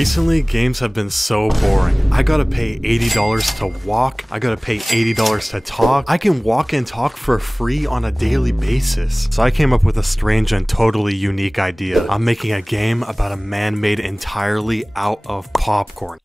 Recently, games have been so boring. I gotta pay $80 to walk, I gotta pay $80 to talk. I can walk and talk for free on a daily basis. So I came up with a strange and totally unique idea. I'm making a game about a man made entirely out of popcorn.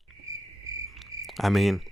I mean,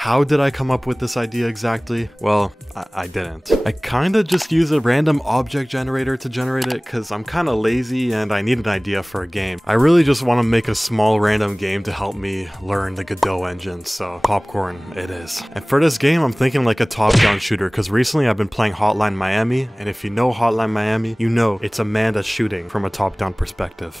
how did I come up with this idea exactly? Well, I, I didn't. I kinda just use a random object generator to generate it because I'm kinda lazy and I need an idea for a game. I really just want to make a small random game to help me learn the Godot engine, so Popcorn it is. And for this game, I'm thinking like a top-down shooter because recently I've been playing Hotline Miami, and if you know Hotline Miami, you know it's a man that's shooting from a top-down perspective.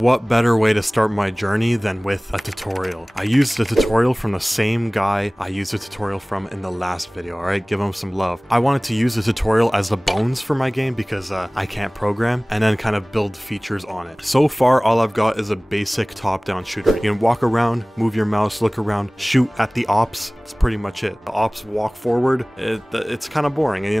What better way to start my journey than with a tutorial? I used the tutorial from the same guy I used it tutorial from in the last video, alright? Give them some love. I wanted to use the tutorial as the bones for my game because uh, I can't program, and then kind of build features on it. So far, all I've got is a basic top-down shooter. You can walk around, move your mouse, look around, shoot at the ops. That's pretty much it. The ops walk forward. It, it's kind of boring, and you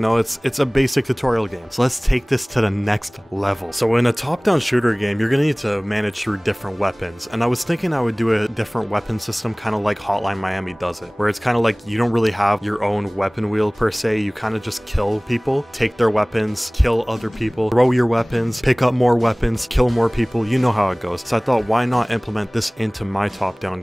know? It's, it's a basic tutorial game. So let's take this to the next level. So in a top-down shooter game, you're gonna need to manage through different weapons. And I was thinking I would do a different weapon system, kind of like Hotline Miami does it, where it's kind of like you don't really have your own weapon wheel per se. You kind of just kill people, take their weapons, kill other people, throw your weapons, pick up more weapons, kill more people. You know how it goes. So I thought, why not implement this into my top-down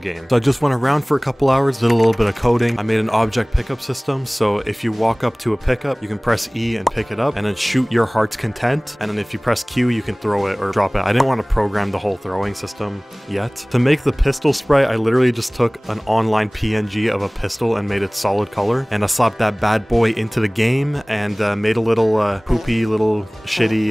game? So I just went around for a couple hours, did a little bit of coding. I made an object pickup system. So if you walk up to a pickup, you can press E and pick it up and then shoot your heart's content. And then if you press Q, you can throw it or drop it. I didn't want to program the whole throwing system yet. To make the pistol sprite, I literally just took an online PNG of a pistol and made it solid color. And I slapped that bad boy into the game and uh, made a little uh, poopy, little shitty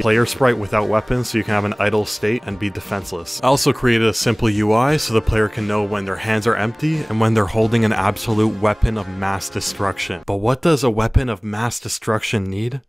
player sprite without weapons so you can have an idle state and be defenseless. I also created a simple UI so the player can know when their hands are empty and when they're holding an absolute weapon of mass destruction. But what does a weapon of mass destruction need?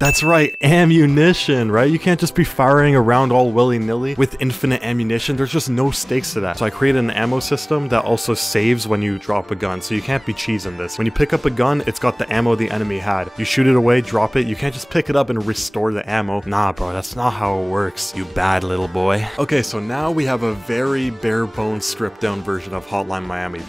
That's right, ammunition, right? You can't just be firing around all willy-nilly with infinite ammunition. There's just no stakes to that. So I created an ammo system that also saves when you drop a gun. So you can't be cheesing this. When you pick up a gun, it's got the ammo the enemy had. You shoot it away, drop it. You can't just pick it up and restore the ammo. Nah, bro, that's not how it works, you bad little boy. Okay, so now we have a very bare bones stripped down version of Hotline Miami,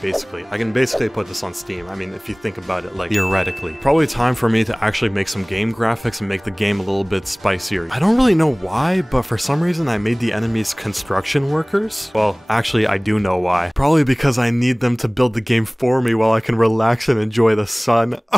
basically. I can basically put this on Steam. I mean, if you think about it, like, theoretically. Probably time for me to actually make some game graphics make the game a little bit spicier. I don't really know why, but for some reason I made the enemies construction workers. Well, actually I do know why. Probably because I need them to build the game for me while I can relax and enjoy the sun.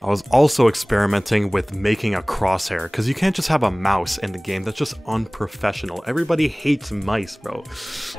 I was also experimenting with making a crosshair, because you can't just have a mouse in the game, that's just unprofessional. Everybody hates mice, bro.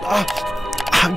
Ah.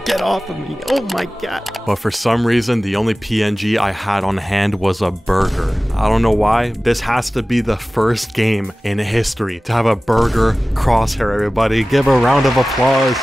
Get off of me. Oh my god. But for some reason, the only PNG I had on hand was a burger. I don't know why. This has to be the first game in history to have a burger crosshair, everybody. Give a round of applause.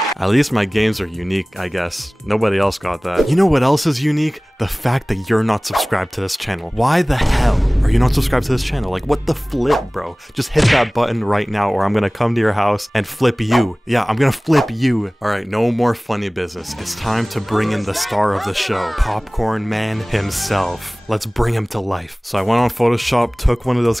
At least my games are unique, I guess. Nobody else got that. You know what else is unique? The fact that you're not subscribed to this channel. Why the hell are you not subscribed to this channel? Like, what the flip, bro? Just hit that button right now or I'm gonna come to your house and flip you. Yeah, I'm gonna flip you. Alright, no more funny business. It's time to bring in the star of the show, Popcorn Man himself. Let's bring him to life. So I went on Photoshop, took one of those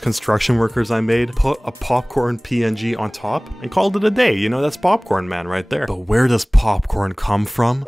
construction workers I made, put a popcorn PNG on top, and called it a day. You know, that's Popcorn Man right there. But where does popcorn come from?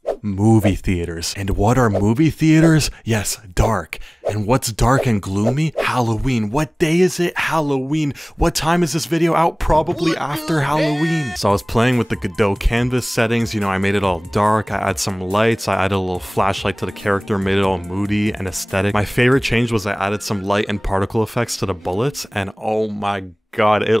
Movie theaters. And what are movie theaters? Yes, dark. And what's dark and gloomy? Halloween. What day is it? Halloween. What time is this video out? Probably after Halloween. So I was playing with the Godot canvas settings. You know, I made it all dark. I added some lights. I added a little flashlight to the character, made it all moody and aesthetic. My favorite change was I added some light and particle effects to the bullets. And oh my god, it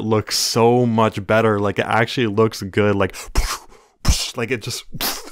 looks so much better. Like it actually looks good. Like, like it just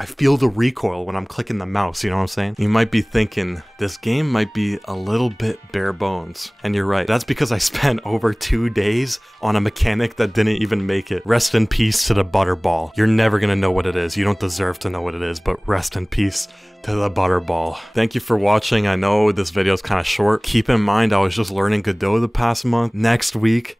I feel the recoil when I'm clicking the mouse, you know what I'm saying? You might be thinking, this game might be a little bit bare bones. And you're right, that's because I spent over two days on a mechanic that didn't even make it. Rest in peace to the Butterball. You're never gonna know what it is, you don't deserve to know what it is, but rest in peace to the Butterball. Thank you for watching. I know this video is kind of short. Keep in mind, I was just learning Godot the past month. Next week,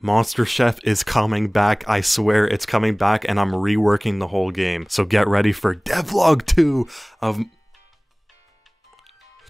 Monster Chef is coming back. I swear it's coming back and I'm reworking the whole game. So get ready for Devlog 2 of...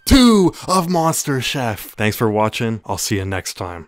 2 of Monster Chef. Thanks for watching. I'll see you next time.